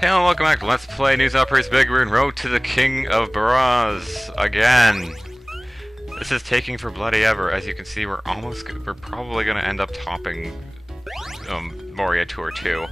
Hey and welcome back Let's Play Nue's Operation Bigburn Road to the King of Barrage again. This is taking for bloody ever. As you can see, we're almost, we're probably going to end up topping um, Moria Tour 2.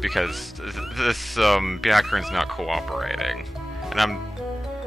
Because this um, Byakuren's not cooperating. And I'm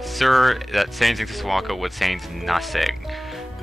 sure that Saints Swaka would Saints nothing.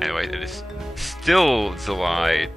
Anyway, it is still July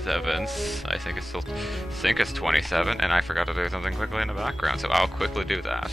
27th. I think it's still I think it's 27, and I forgot to do something quickly in the background, so I'll quickly do that.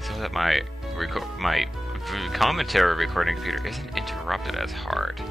So that my my commentary recording computer isn't interrupted as hard.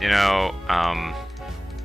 You know, um,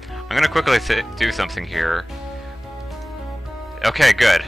I'm gonna quickly do something here. Okay, good.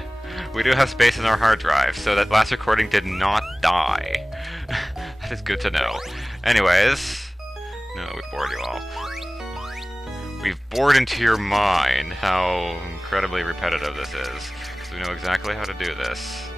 We do have space in our hard drive, so that last recording did not die. that is good to know. Anyways, no, we've bored you all. We've bored into your mind how incredibly repetitive this is, we know exactly how to do this.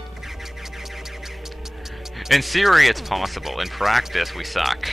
In theory, it's possible. In practice, we suck.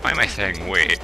Why am I saying wait?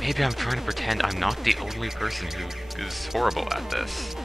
Maybe I'm trying to pretend I'm not the only person who is horrible at this.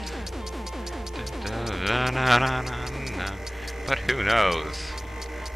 But who knows?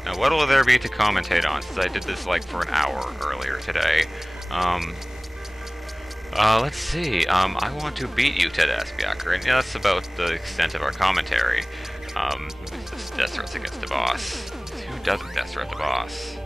Now, what will there be to commentate on, since I did this, like, for an hour earlier today? Um, uh, let's see. Um, I want to beat you to death, and yeah, that's about the extent of our commentary. Um, death threats against the boss. Who doesn't death threat the boss?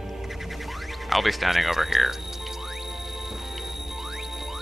I'll be standing over here.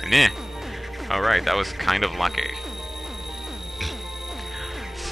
Meh. Alright, that was kind of lucky.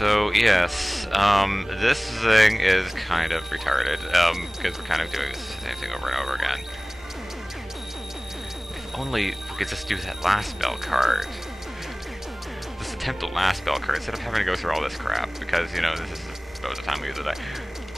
So, yes, um, this thing is kind of retarded, um, because we're kind of doing the same thing over and over again. If only we could just do that last spell card. Just attempt the last spell card instead of having to go through all this crap, because, you know, this is about the time we use it.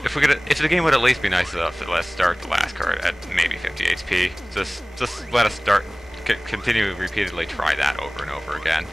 If we could, if the game would at least be nice enough to let us start the last card at maybe 50 HP, just, just let us start, continue repeatedly try that over and over again,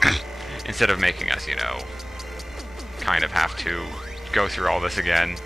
instead of making us, you know, kind of have to go through all this again.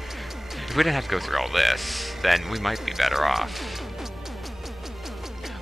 If we didn't have to go through all this, then we might be better off.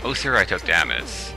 Oh, sir, I took damage.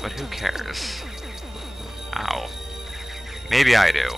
But who cares? Ow. Maybe I do.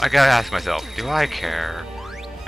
I gotta ask myself, do I care?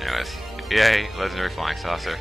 Anyways, yay, legendary flying saucer.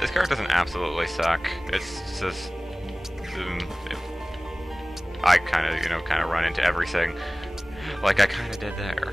This card doesn't absolutely suck. It's just... Um, I kind of, you know, kind of run into everything like I kind of did there.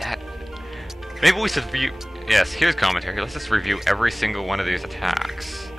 That... Maybe we should review... Yes, here's commentary. Let's just review every single one of these attacks.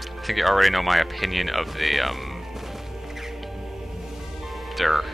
I think you already know my opinion of the, um... Der...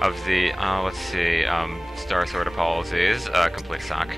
Of the, uh, let's see, um, Star Sword Apologies, uh, complete suck.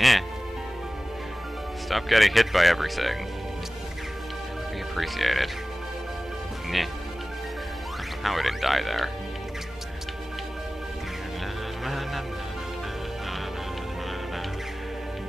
Eh. Stop getting hit by everything appreciated. Nah. How we didn't die there.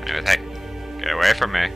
Anyways, hey, get away from me.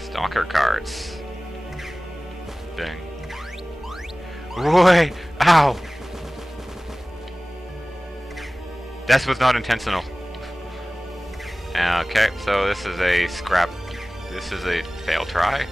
Stalker cards. Ding. Boy! Ow! This was not intentional. Okay, so this is a scrap. This is a fail try.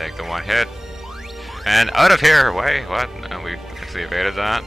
Take the one hit. And out of here! Wait, what? No, we actually evaded that.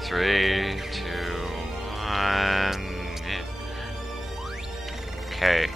Three, two, one. Okay.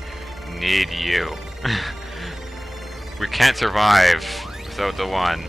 Need you. we can't survive without the one.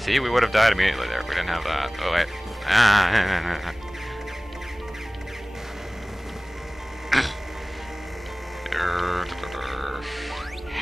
See, we would have died immediately there if we didn't have that. Oh, wait. Ah,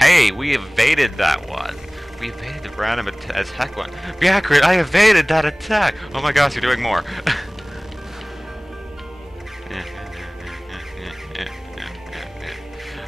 Hey, we evaded that one. We evaded the random attack one. Byakuren, I evaded that attack! Oh my gosh, you're doing more.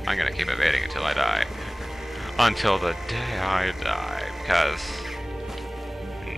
I'm gonna keep evading until I die. Until the day I die, because...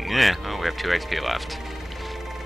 Yeah, oh, we have 2 HP left.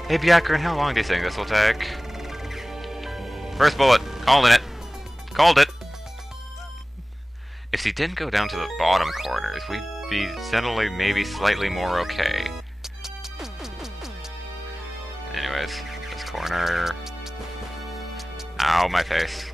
Hey Byakuren, how long do you think this will take? First bullet, calling it. Called it. If she didn't go down to the bottom corners, we'd be suddenly maybe slightly more okay. Anyways, this corner... Ow, my face.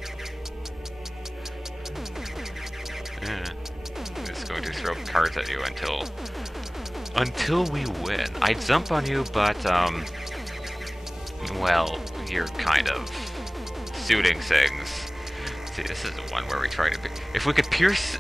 Yeah. Just going to throw cards at you until... Until we win. I jump on you, but, um... Well, you're kind of... suiting things. See, this is the one where we try to. Be, if we could pierce,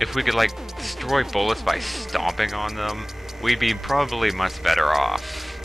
if we could like destroy bullets by stomping on them, we'd be probably much better off.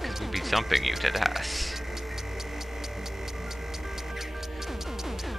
Because we'd be jumping you to death.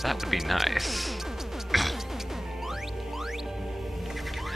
That would be nice.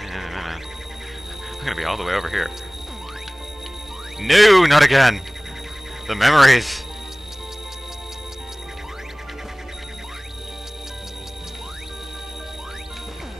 I'm gonna be all the way over here. No, not again! The memories!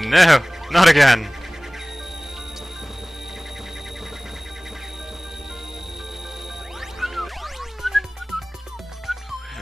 No, not again!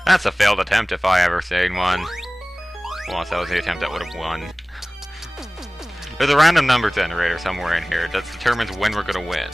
That's a failed attempt if I ever seen one. Well, that was the attempt that would have won. There's a random number generator somewhere in here that determines when we're gonna win.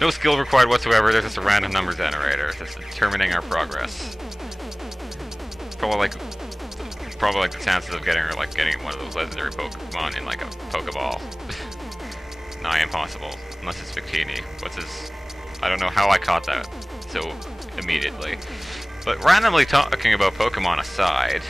No skill required whatsoever, there's just a random number generator that's determining our progress. Probably like probably like the chances of getting like getting one of those legendary Pokemon in like a Pokeball. Nigh impossible. Unless it's Victini. What's his I don't know how I caught that so immediately. But randomly talking about Pokemon aside,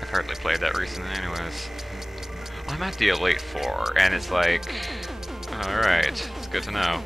I've hardly played that recently anyways. I'm at the Elite Four, and it's like, alright, it's good to know.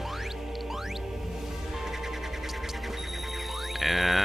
And,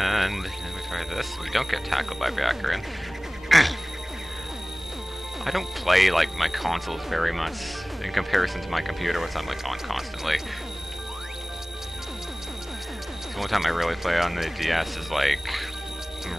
try this. We don't get tackled by Byakuren. I don't play, like, my consoles very much in comparison to my computer, which I'm like on constantly. The only time I really play on the DS is like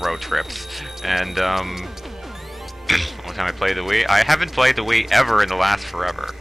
road trips, and um, the only time I play the Wii, I haven't played the Wii ever in the last forever.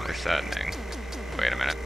Really saddening. Wait a minute.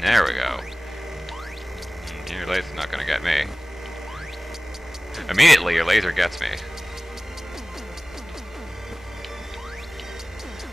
There we go. Your laser's not gonna get me. Immediately, your laser gets me.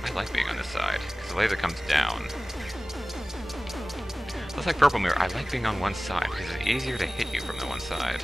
I like being on this side, because the laser comes down. Just like Purple Mirror, I like being on one side, because it's easier to hit you from the one side.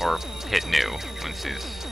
Or hit Nue, once he's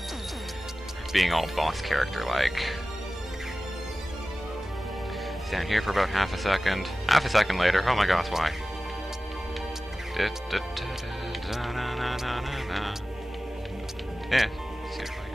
being all boss character-like. Stand here for about half a second. Half a second later, oh my gosh, why? Yeah,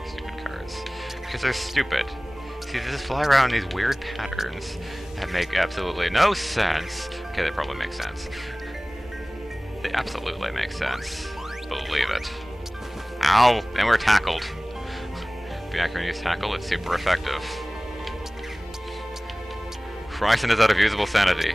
stupid cards. Because they're stupid. See, they just fly around these weird patterns that make absolutely no sense. Okay, they probably make sense. They absolutely make sense. Believe it. Ow! And we're tackled. Byakuren use tackle, it's super effective. Ryason is out of usable sanity.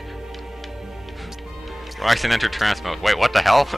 Ryason entered trance mode. Wait, what the hell?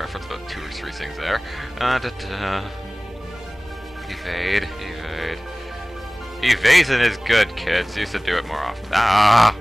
reference about two or three things there. Uh, da -da. Evade, evade. Evasion is good, kids. You should do it more often. Ah!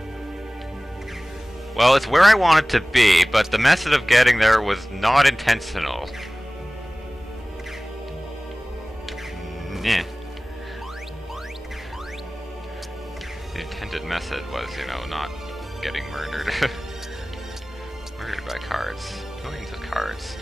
Well, it's where I wanted to be, but the method of getting there was not intentional. Yeah. Intended method was, you know, not getting murdered. murdered by cards. Millions of cards.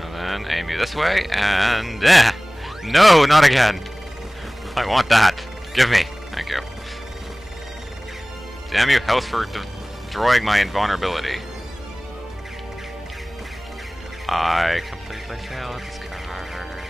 And then aim you this way, and eh! No, not again! I want that! Give me! Thank you. Damn you, health for destroying my invulnerability. I completely failed this card.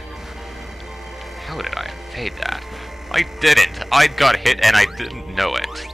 How did I evade that? I didn't! I got hit and I didn't know it.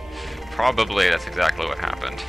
Probably that's exactly what happened.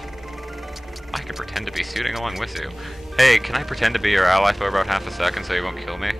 I could pretend to be shooting along with you. Hey, can I pretend to be your ally for about half a second so you won't kill me?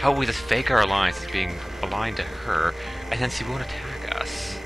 How we just fake our alliance as being aligned to her, and then she won't attack us.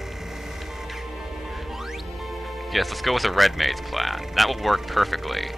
Yes, let's go with the Red Maid's plan. That will work perfectly.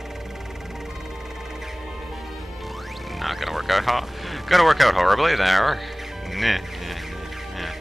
Not gonna work out ho gonna work out horribly there. Nah, nah, nah, nah.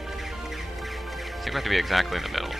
We have to be exactly in the middle.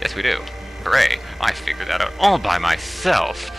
Yes, we do. Hooray! I figured that out all by myself!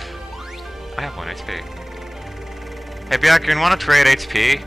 I have one HP. Hey, Byakuren, wanna trade HP?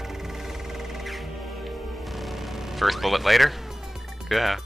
First bullet later? Yeah.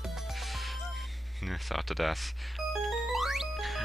Soft to death.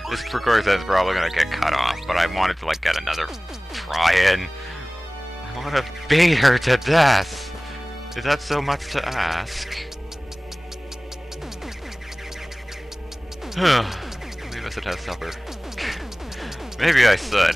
This recording says probably gonna get cut off, but I wanted to like get another try in. Want to beat her to death. Is that so much to ask? Maybe I should have supper. Maybe I should.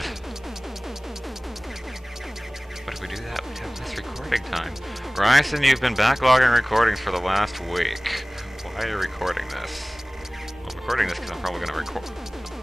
But if we do that, we have less recording time. Ryason, you've been backlogging recordings for the last week. Why are you recording this? Well, I'm recording this because I'm probably going to record...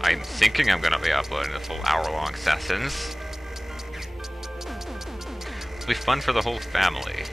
I'm thinking I'm going to be uploading the full hour-long sessions. It'll be fun for the whole family.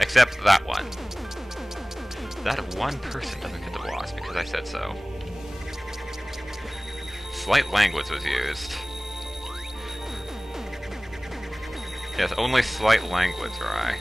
Except that one. That one person doesn't get the watch because I said so. Slight language was used. Yes, only slight language, right?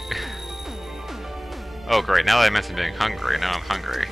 oh great, now that I mentioned being hungry, now I'm hungry.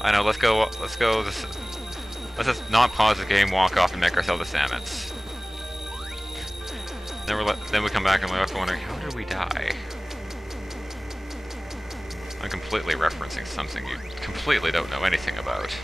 I know, let's go, let's go, let's just not pause the game, walk off, and make ourselves a salmons. Then, we're then we come back and we're left wondering, how did we die? I'm completely referencing something you completely don't know anything about.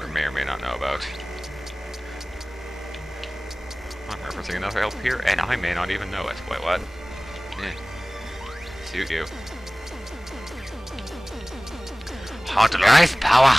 Or may or may not know about. I'm referencing enough help here, and I may not even know it. Wait, what? Eh. Suit you. Hot rice power!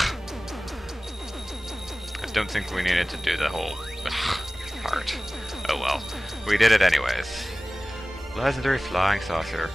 I don't think we needed to do the whole Oh well. We did it anyways. Legendary flying saucer.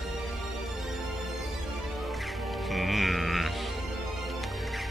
Hmm.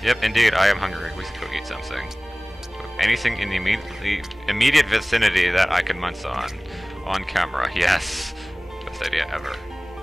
Yep, indeed, I am hungry. We should go eat something. Anything in the immediate, immediate vicinity that I can munch on. On camera, yes. Best idea ever.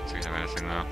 You have anything though?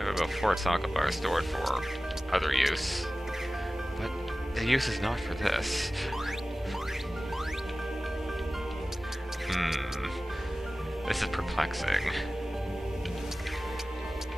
I have about four Tonka bars stored for other use. But the use is not for this. Hmm. This is perplexing.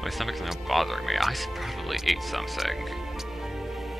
My stomach's now bothering me. I should probably eat something.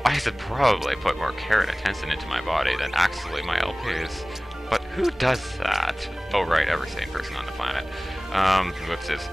I should probably put more care and attention into my body than actually my LPs. But who does that? Oh right, every sane person on the planet. Um, what's this?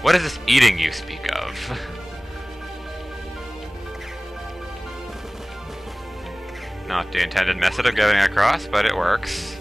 What is this eating you speak of? Not the intended method of getting across, but it works.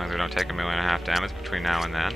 Long as we don't take a million and a half damage between now and then.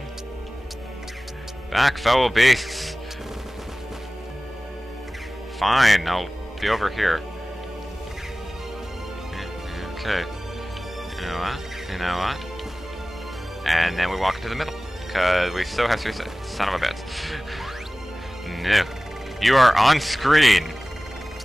Back, foul beasts! Fine, I'll be over here. Okay. You know what? You know what? And then we walk into the middle. Because we still have three Son of a bitch. No. You are on screen!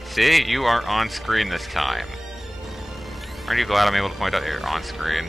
See? You are on screen this time. Aren't you glad I'm able to point out that you're on screen?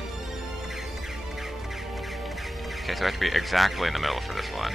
Okay, so I have to be exactly in the middle for this one.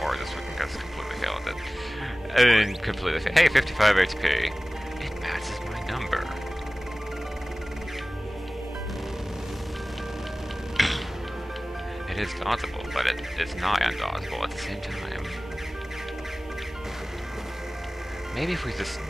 Or this can just completely fail. I mean, completely. Hey, 55 HP. It matches my number. it is dodgeable, but it is not undodgeable at the same time. Maybe if we just...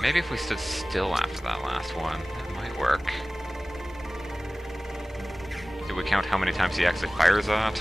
Maybe if we stood still after that last one, that might work. Did we count how many times he actually fires that?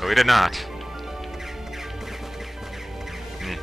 No, we did not. Hmm.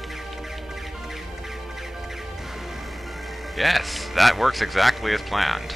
Yes, that works exactly as planned.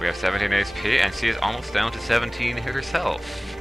We have 17 HP, and she is almost down to 17 herself.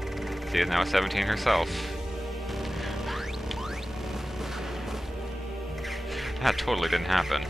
She is now 17 herself. That totally didn't happen.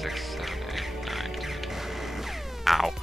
Six, seven, eight, nine. Ow.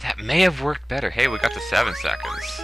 That may have worked better. Hey, we got to seven seconds.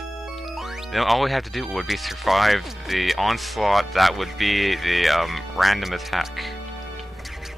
Then all we have to do would be survive the onslaught that would be the um, random attack.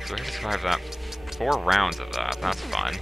So we have to survive that. Four rounds of that. That's fun.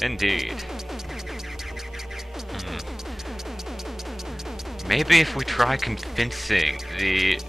Indeed. Hmm. Maybe if we try convincing the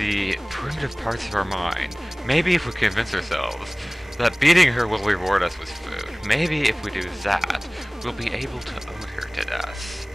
the primitive parts of our mind. Maybe if we convince ourselves that beating her will reward us with food. Maybe if we do that, we'll be able to own her to death.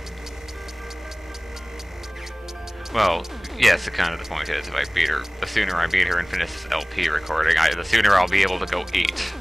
Well, yes, kind of the point is, if I beat her, the sooner I beat her and finish this LP recording, I, the sooner I'll be able to go eat.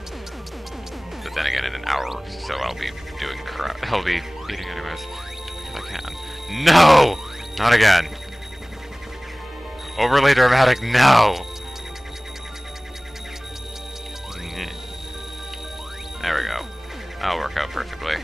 But then again, in an hour or so, I'll be doing crap. I'll be eating anyways, if I can. No! Not again. Overly dramatic, no! There we go. That'll work out perfectly.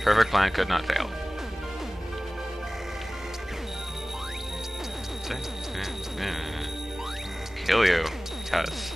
Perfect plan could not fail. Kill you, cuz.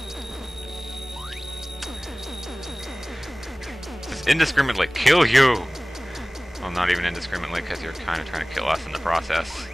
Just indiscriminately kill you! Well, not even indiscriminately, because you're kind of trying to kill us in the process.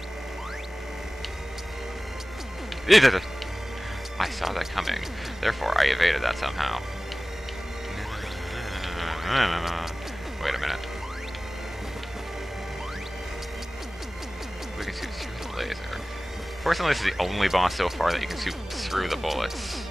I saw that coming, therefore I evaded that somehow. Wait a minute. We can shoot through the laser. Fortunately, this is the only boss so far that you can shoot through the bullets.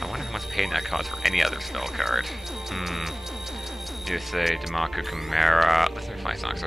I wonder how much pain that caused for any other spell card. Hmm. You say Danmaku Chimera. Let's find songs.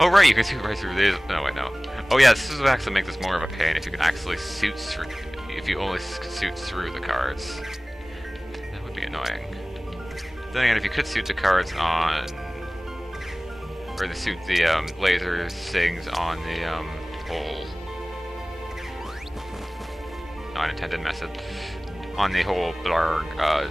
Oh right, you can shoot right through these. No, wait, no. Oh yeah, this is actually make this more of a pain if you can actually shoot through if you only shoot through the cards. That would be annoying. Then again, if you could shoot the cards on... Or the suit the um, laser things on the um, whole... Not intended method. On the whole Blarg, uh,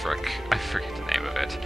frick, I forget the name of it.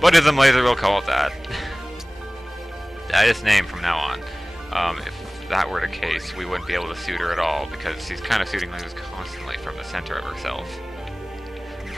Buddhism laser, we'll call it that. that is name from now on. Um, if that were the case, we wouldn't be able to suit her at all, because she's kind of shooting lasers constantly from the center of herself.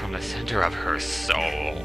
From the center of her soul.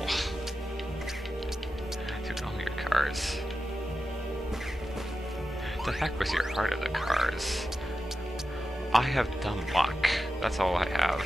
Shoot all your cars. The heck was your heart of the cars? I have dumb luck. That's all I have.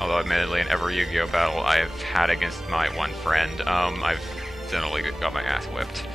Although admittedly in every Yu-Gi-Oh battle I've had against my one friend, um, I've generally got my ass whipped.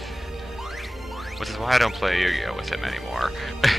Which is why I don't play Yu-Gi-Oh! with him anymore.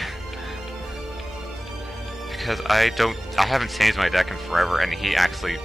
because I don't... I haven't changed my deck in forever, and he actually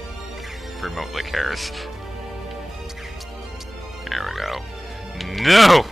remotely cares. There we go. No!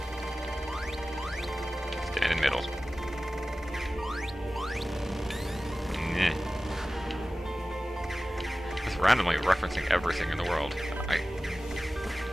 Randomly referencing everything in the world. I...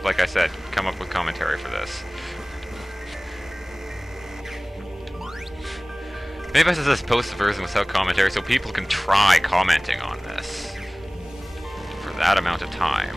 Like I said, come up with commentary for this. Maybe this is this post the version without commentary so people can try commenting on this. For that amount of time.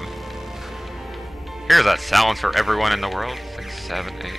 Here's that silence for everyone in the world. 6, 7, 8, 9,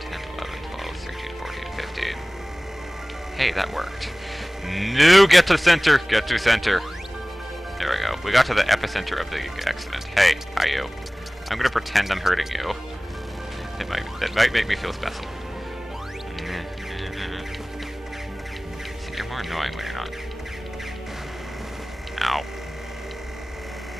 10, 11, 12, 13, 14, 15. Hey, that worked. No, get to center! Get to center! We got to the epicenter of the accident. Hey, you? I'm gonna pretend I'm hurting you. It might, that might make me feel special. See, you're more annoying when you're not. Ow.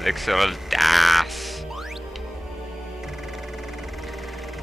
Elixir Das.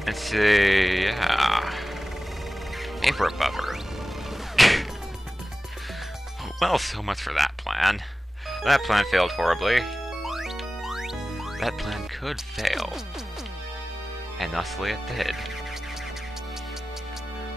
Let's see, yeah. Vapor Buffer. well, so much for that plan. That plan failed horribly. That plan could fail. And thusly it did.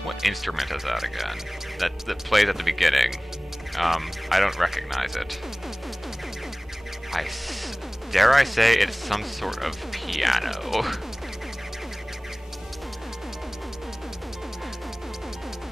What instrument is that again? That, that plays at the beginning. Um, I don't recognize it. I dare I say it's some sort of piano.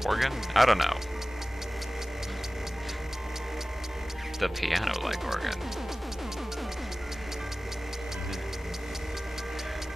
organ? I don't know. The piano-like organ.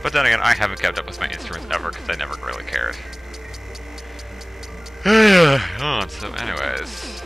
But then again, I haven't kept up with my instruments ever because I never really cared. oh, so anyways.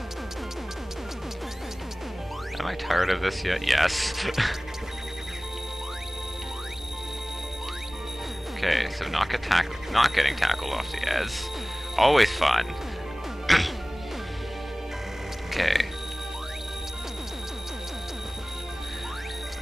Am I tired of this yet? Yes. okay, so not get not getting tackled off the edge. Always fun.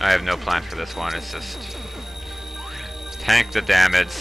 I have no plan for this one, it's just tank the damage.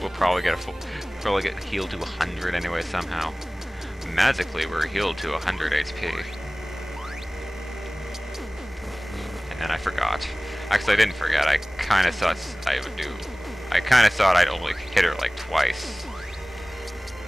We'll probably get a full probably get healed to 100 anyway somehow. Magically, we're healed to 100 HP. And then I forgot. Actually, I didn't forget. I kind of thought I would do... I kind of thought I'd only hit her like twice.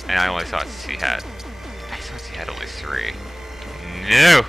And I only thought she had... I thought she had only three. No!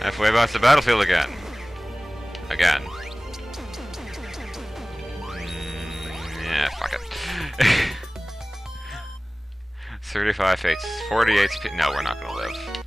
Halfway across the battlefield again. Again. Mm, yeah, fuck it. 35 fates, 48 HP. No, we're not gonna live.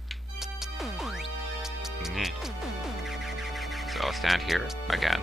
Mm. So I'll stand here again.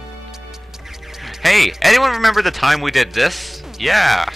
Hey, anyone remember the time we did this? Yeah.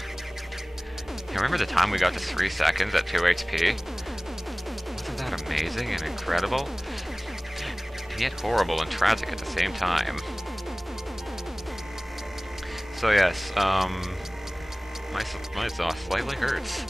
You remember the time we got to 3 seconds at 2 HP? Wasn't that amazing and incredible? Yet horrible and tragic at the same time. So yes, um... My, my exhaust slightly hurts.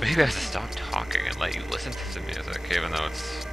Maybe I to stop talking and let you listen to some music, even though it's...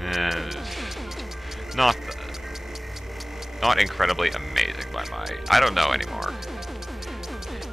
Eh, not... Not incredibly amazing by my... I don't know anymore.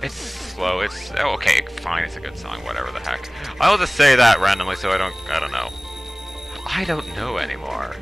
It's slow, it's... Oh, okay, fine, it's a good song, whatever the heck. I'll just say that randomly so I don't... I don't know. I don't know anymore.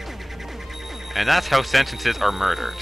And that's how sentences are murdered.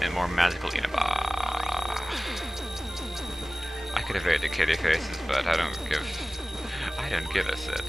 And more magical Inaba ah. I could evade the kitty faces, but I don't give... I don't give a shit.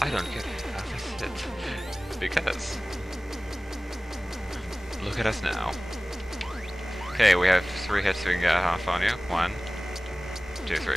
I don't give a shit. Because... Look at us now. Okay, we have three hits we can get off on you. One, two, three.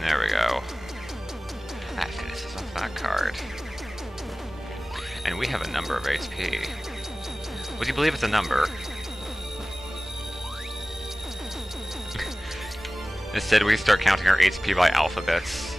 There we go. Off that card. And we have a number of HP. Would you believe it's a number? Instead, we start counting our HP by alphabets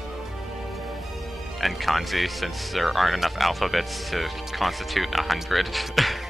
and kanji, since there aren't enough alphabets to constitute a hundred.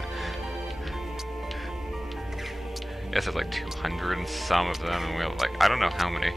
Yes, it's like 200 and some of them, and we have like, I don't know how many.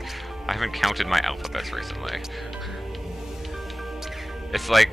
I haven't counted my alphabets recently. It's like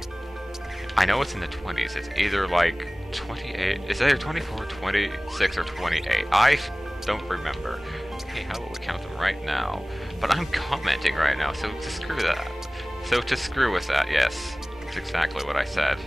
I know it's in the 20s. It's either like 28. It's either 24, 26, or 28. I don't remember. Hey, how about we count them right now? But I'm commenting right now, so to screw that. So to screw with that, yes. That's exactly what I said.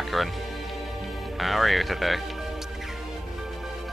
Byakuren. How are you today?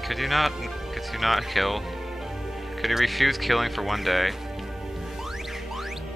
Could you not... Could you not kill? Could you refuse killing for one day?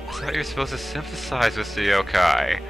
I thought you were supposed to sympathize with the yokai.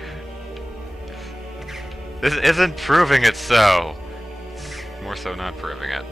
This isn't proving it so. More so not proving it.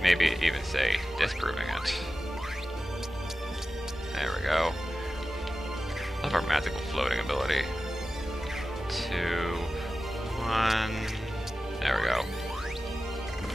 Maybe even say disproving it. There we go. Love our magical floating ability. Two, one. There we go.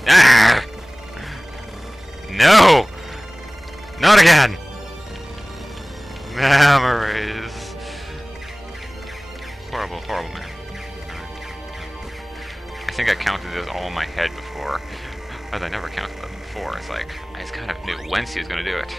Ah! No! Not again! Memories. Horrible, horrible man. I think I counted this all in my head before. As I never counted them before. It's like, I just kind of knew when she was going to do it.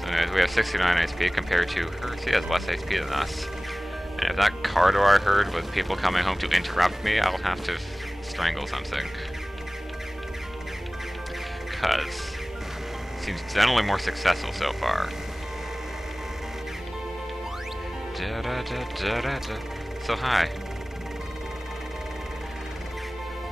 So anyways, we have 69 HP compared to her. She has less HP than us. And if that car door I heard was people coming home to interrupt me, I'll have to strangle something because seems generally more successful so far. Da -da -da so hi.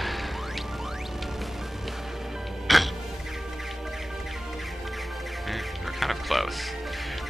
Hmm, we're kind of close.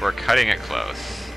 We're cutting it close.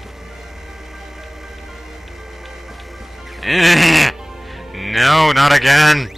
no, not again!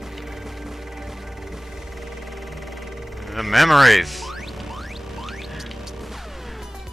The memories!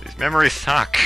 These memories suck.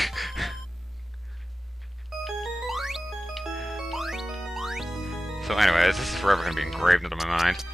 so anyways, this is forever gonna be engraved into my mind.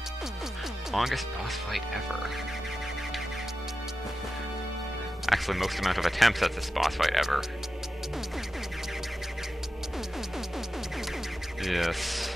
Longest boss fight ever. Actually, most amount of attempts at this boss fight ever. Yes.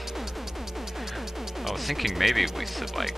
I was thinking maybe we should, like,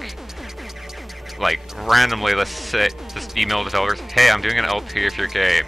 like randomly, let's say, just email the developers, hey, I'm doing an LP of your game.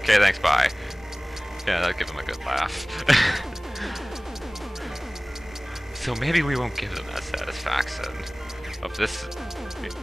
Okay, thanks, bye. Yeah, that'd give them a good laugh. so maybe we won't give them that satisfaction of this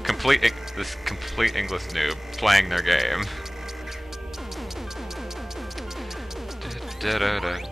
complete this complete English noob playing their game.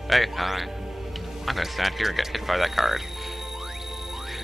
Hey, hi. I'm gonna stand here and get hit by that card.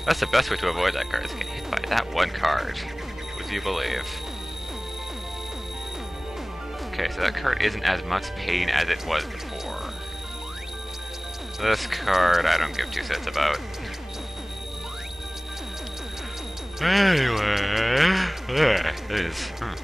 That's the best way to avoid that card, is get hit by that one card. Would you believe? Okay, so that card isn't as much pain as it was before. This card I don't give two cents about. Anyway, there it is. Huh.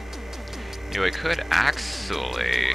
You could actually...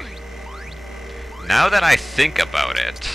Now that I think about it,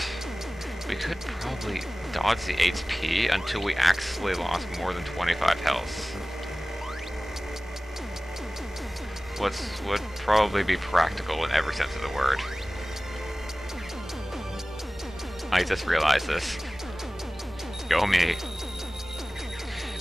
we could probably dodge the HP until we actually lost more than 25 health. What's would probably be practical in every sense of the word. I just realized this. Go me.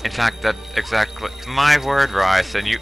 In fact, that exactly my word, and you.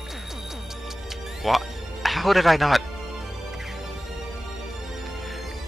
What? How did I not?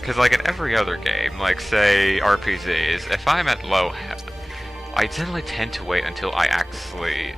Because like in every other game, like say RPGs, if I'm at low, health, I generally tend to wait until I actually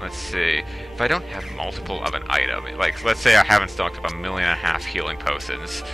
let's see, if I don't have multiple of an item, like let's say I haven't stocked up a million and a half healing potions,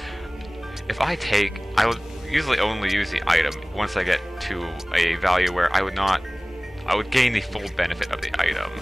if I take, I would usually only use the item once I get to a value where I would not, I would gain the full benefit of the item.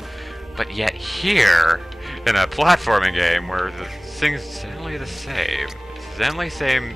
But yet here, in a platforming game where the thing's generally the same, generally same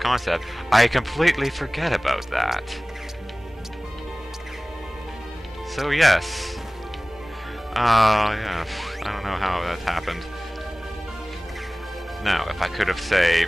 concept, I completely forget about that. So yes, Oh, yeah. I don't know how that happened. Now, if I could have, say,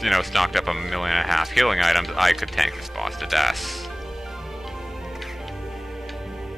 you know, stocked up a million and a half healing items, I could tank this boss to death.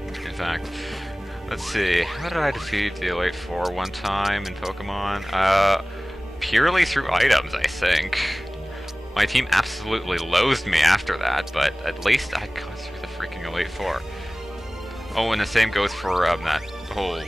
In fact, let's see, how did I defeat the Elite Four one time in Pokemon? Uh, purely through items, I think. My team absolutely loathed me after that, but at least I got through the freaking Elite Four. Oh, and the same goes for um, that whole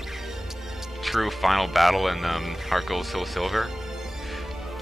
true final battle in um, Heart Gold Soul Silver.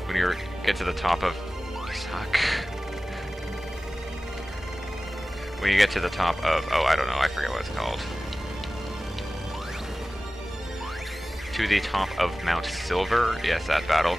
When you get to the top of... Suck. When you get to the top of... Oh, I don't know, I forget what it's called. To the top of Mount Silver. Yes, that battle.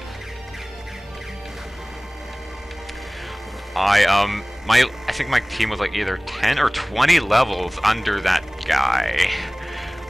I, um, my, I think my team was like either 10 or 20 levels under that guy.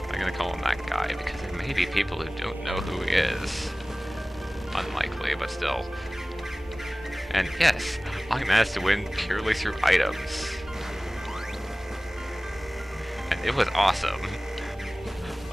I'm gonna call him that guy because there may be people who don't know who he is. Unlikely, but still. And yes, I managed to win purely through items. And it was awesome.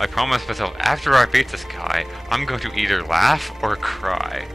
I promised myself after I beat this guy, I'm going to either laugh or cry.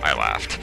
I laughed.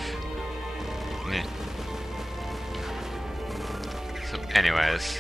So anyways,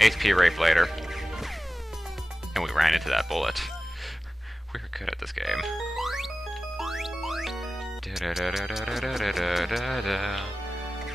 HP rape later. And we ran into that bullet. We are good at this game.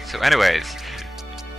So anyways,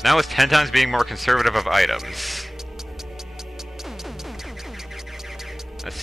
now it's 10 times being more conservative of items.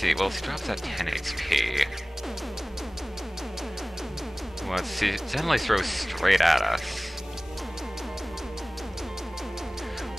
See, well, he drops at 10 HP. Well, let's generally throws straight at us.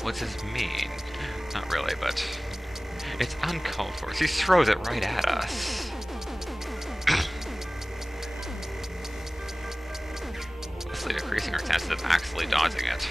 What's this mean? Not really, but... It's uncalled for. He throws it right at us. Thusly decreasing our chances of actually dodging it.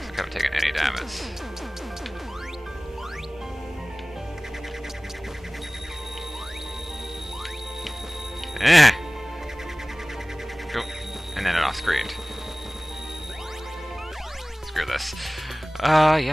I haven't taken any damage.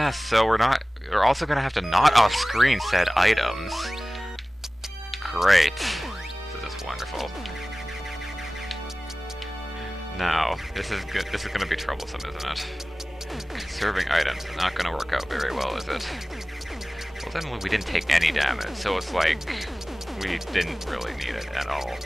Yeah, so we're not... We're also gonna have to not off-screen said items. Great. This is wonderful. Now, this is good. This is gonna be troublesome, isn't it? Conserving items is not gonna work out very well, is it? Well, then we didn't take any damage, so it's like we didn't really need it at all.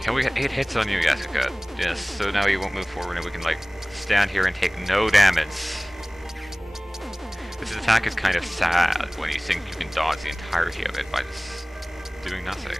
Can we get 8 hits on you? Could. Yes, so now you won't move forward and we can, like, stand here and take no damage. This attack is kind of sad when you think you can dodge the entirety of it by just doing nothing.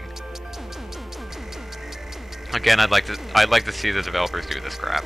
Again, I'd like to I'd like to see the developers do this crap.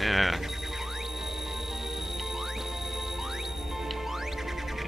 Yeah.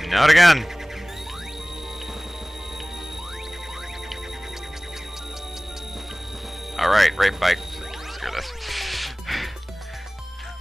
Not again! Alright, right bike. Screw this.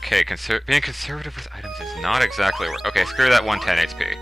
Okay, conser being conservative with items is not exactly... Okay, screw that 110 HP.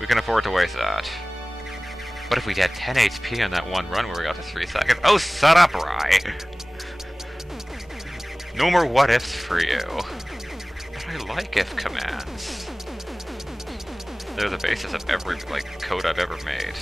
We can afford to waste that. What if we had 10 HP on that one run where we got to 3 seconds? Oh, shut up, Rye! No more what-ifs for you. But I like if commands. They're the basis of every, like, code I've ever made.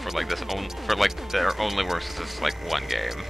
For, like, this own- for, like, their only works is this, like, one game.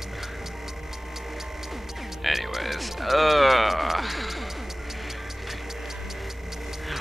Anyways, uh,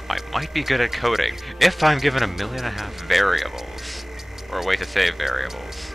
I might be good at coding if I'm given a million and a half variables, or a way to save variables,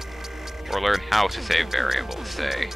or learn how to save variables, say.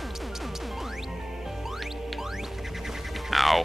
Ow.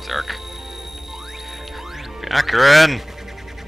Zerk. Byakuren!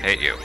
Hate you.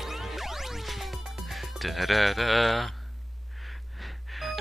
Da da da.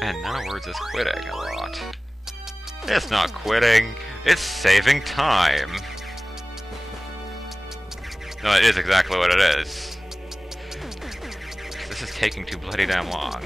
And now we're just quitting a lot. It's not quitting, it's saving time. No, it is exactly what it is. This is taking too bloody damn long.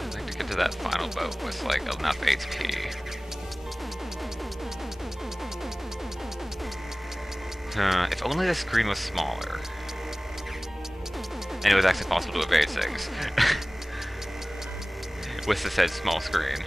I'd like to get to that final boat with, like, enough HP. Uh, if only the screen was smaller. And it was actually possible to evade things. with the said small screen.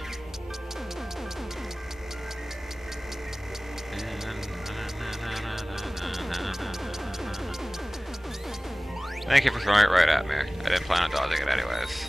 Thank you for throwing it right at me. I didn't plan on dodging it anyways.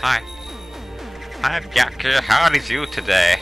Hi. Hi, Byaku. How is you today?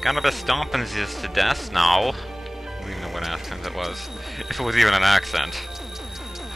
Gonna be stomping this to death now. I don't even know what accent it was. If it was even an accent.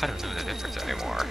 I don't know the difference anymore.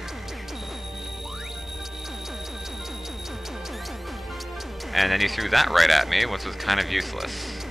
And then you threw that right at me, which was kind of useless.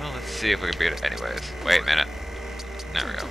Well, let's see if we can beat it anyways. Wait a minute. There we go.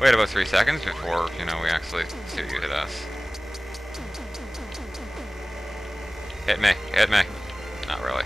Wait about three seconds before, you know, we actually see you hit us. Hit me, hit me. Not really.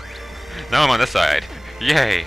now I'm on this side. Yay!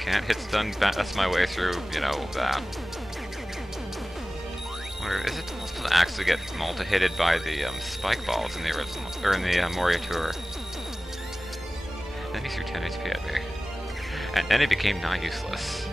Can't hit stun, that's my way through, you know, that. Or is it possible to actually get multi-hitted by the um, spike balls in the original, or in the uh, Moria Tour? Then he threw 10 HP at me. And then it became not useless.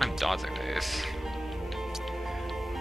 I'm dodging days.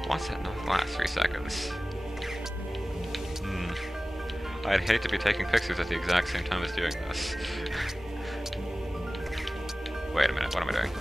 What's that not last three seconds? Hmm. I'd hate to be taking pictures at the exact same time as doing this. Wait a minute, what am I doing?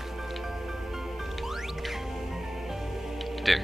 Dude.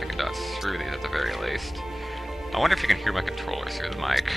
I can dodge through these at the very least. I wonder if you can hear my controller through the mic.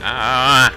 Ah!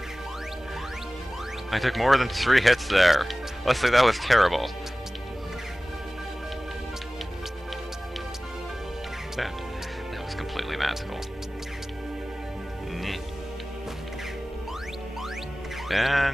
I took more than three hits there. Leslie, that was terrible.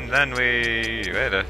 And then we... wait a...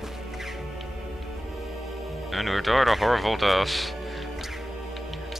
And we died a horrible death.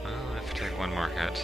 Well, I have to take one more hit.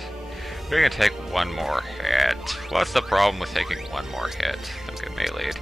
We're gonna take one more hit. What's the problem with taking one more hit? Don't get meleeed.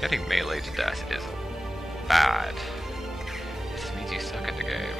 Getting melee to death is bad. This means you suck at the game.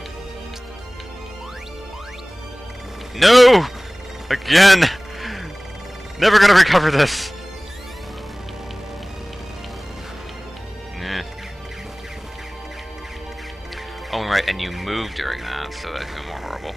No! Again! Never gonna recover this! move during that, so that's even more horrible.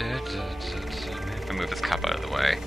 If I move this cup out of the way.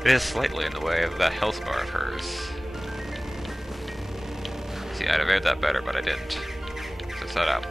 It is slightly in the way of that health bar of hers. See, I'd have aired that better, but I didn't. So set up.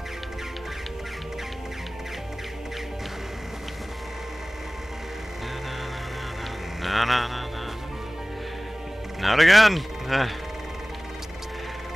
Not again! Ah.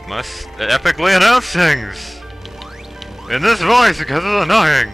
Must epically announce things. In this voice because it's annoying.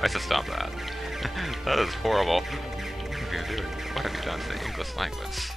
I should stop that. that is horrible. What have you done to the English language?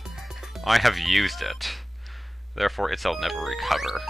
I have used it. Therefore, it shall never recover.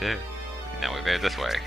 Dude. Now we made it this way.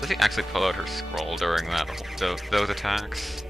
Does he actually pull out her scroll during that those, those attacks?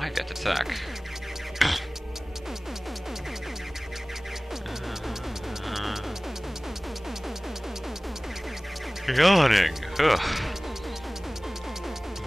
I get to check. Yawning. Ugh.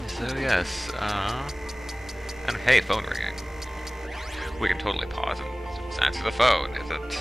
So yes, uh, and hey, phone ringing. We can totally pause and answer the phone. Is it?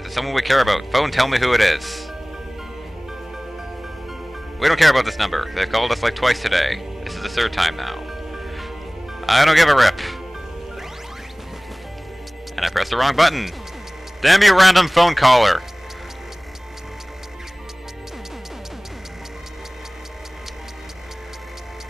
Is it someone we care about? Phone, tell me who it is. We don't care about this number. They've called us like twice today. This is the third time now. I don't give a rip. And I pressed the wrong button. Damn you, random phone caller.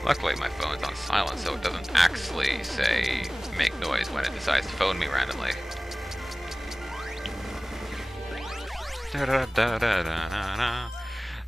Luckily, my phone's on silent, so it doesn't actually say make noise when it decides to phone me randomly. Da da da.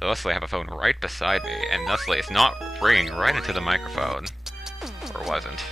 Thusly, I have a phone right beside me, and thusly it's not ringing right into the microphone. Or wasn't.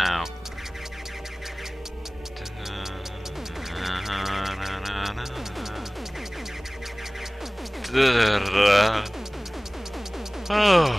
Ow. Oh,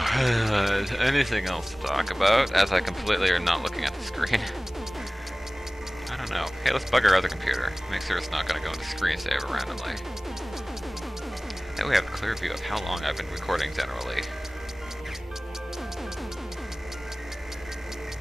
anything else to talk about, as I completely are not looking at the screen. I don't know. Hey, let's bug our other computer. Make sure it's not going to go into screensaver randomly. Now we have a clear view of how long I've been recording generally.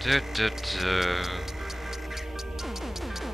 Du, du, du.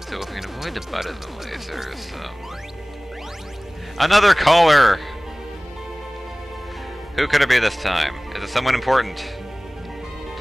So if we can avoid the butt of the lasers, um... Another caller! Who could it be this time? Is it someone important?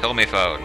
Tell me phone.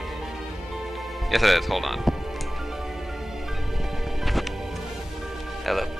Yes it is, hold on. Hello.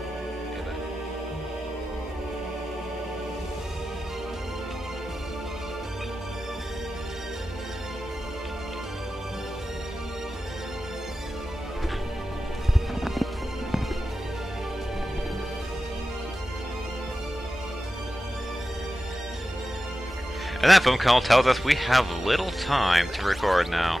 And that phone call tells us we have little time to record now.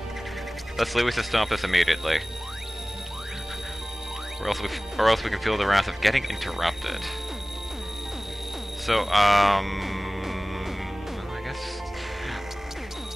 Let's leave to stop this immediately. Or else, we, or else we can feel the wrath of getting interrupted. So, um... I guess...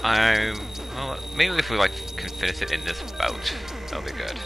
I... Well, maybe if we, like, can finish it in this bout, that'll be good.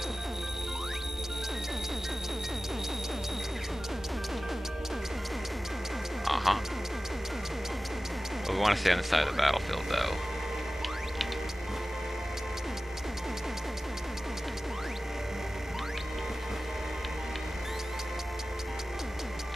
Want to stay on the side of the battlefield, though.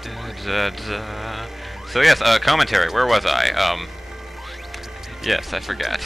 Da, da, da. So yes, uh, commentary. Where was I? Um, yes, I forget.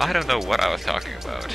I don't know what I was talking about.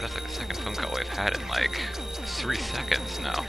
That's like the second phone call we've had in like three seconds now.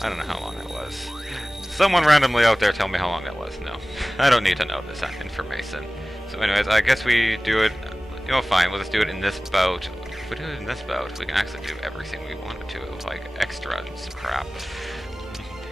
I don't know how long that was. Someone randomly out there tell me how long that was. No, I don't need to know this information. So anyways, I guess we do it, you know, fine, we'll just do it in this boat. If we do it in this boat, we can actually do everything we wanted to, like extra and some crap.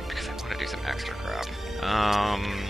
because I want to do some extra crap. Um,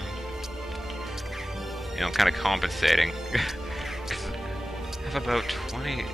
you know, kind of compensating. I have about 20,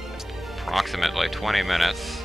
approximately 20 minutes.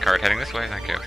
Card heading this way, thank you.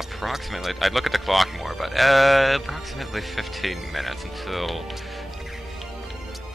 Approximately, I'd look at the clock more, but uh, approximately 15 minutes until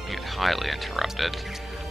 you get highly interrupted.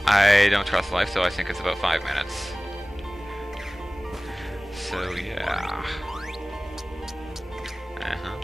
I don't trust life, so I think it's about 5 minutes. So, yeah. Uh-huh.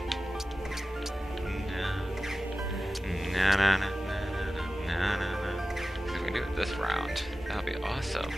Na na na na na na na. If we do it this round, that would be awesome.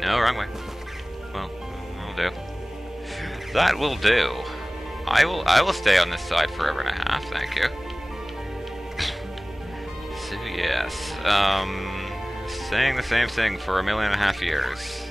No, wrong way. Well, That'll do. That will do. I will I will stay on this side forever and a half, thank you. so yes, um saying the same thing for a million and a half years.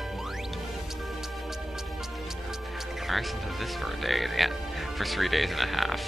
Arson does this for a day, yeah, for three days and a half.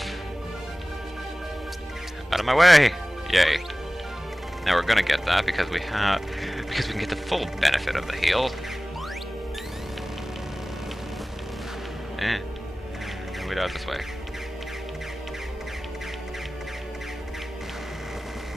Out of my way! Yay. Now we're gonna get that because we have because we can get the full benefit of the heal. Eh. No, we out this way.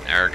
Eric.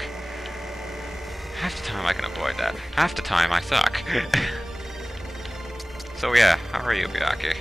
Half the time I can avoid that. Half the time I suck. so yeah, how are you, Byaku?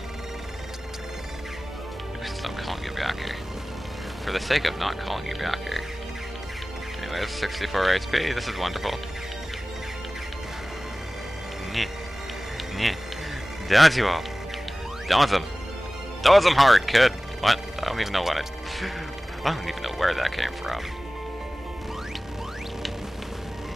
I'm calling you Byaku. For the sake of not calling you Byaku. Anyways, 64 HP, this is wonderful. Nyeh. Nyeh. Dodge you all. Dodge them. Dodge them hard, kid. What? I don't even know what I... I don't even know where that came from.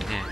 Hmm.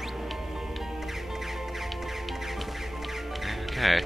Okay.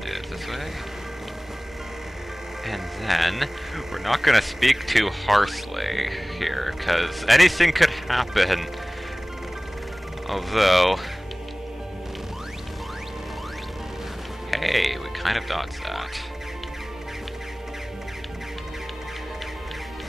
Do it this way. And then, we're not gonna speak too harshly here, because anything could happen. Although... Hey, we kind of dodged that.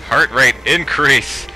Heart rate increase!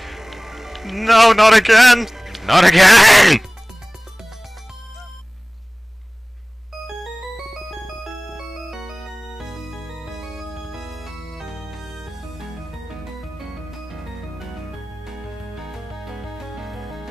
No, not again! Not again!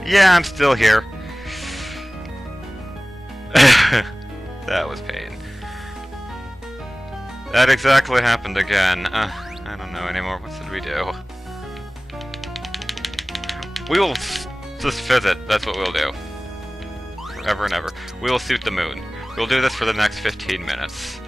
Yeah, I'm still here. That exactly happened again. Uh, I don't know anymore. What should we do? We will just visit. That's what we'll do. Forever and ever. We will suit the moon. We'll do this for the next 15 minutes.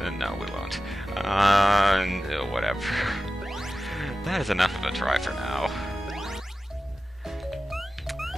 Uh, no, we won't. Uh, whatever. that is enough of a try for now.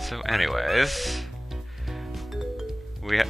So anyways...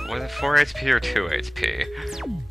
Was it 4 HP or 2 HP?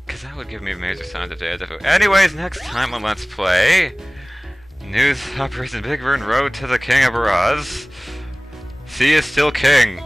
Because that would give me major signs of deja vu. Anyways, next time on Let's Play... News Operation Big Burn Road to the King of Barrage. She is still king.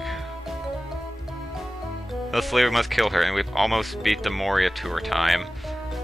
Thusly we must kill her, and we've almost beat the Moria tour time.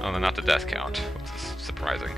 Oh, no, not the death count, which is surprising.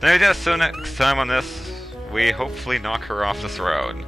Anyway, so next time on this, we hopefully knock her off the throne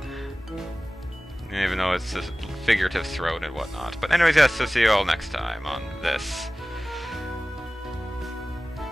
even though it's a figurative throne and whatnot. But anyways, yes, so see you all next time on this.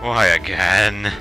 Why again?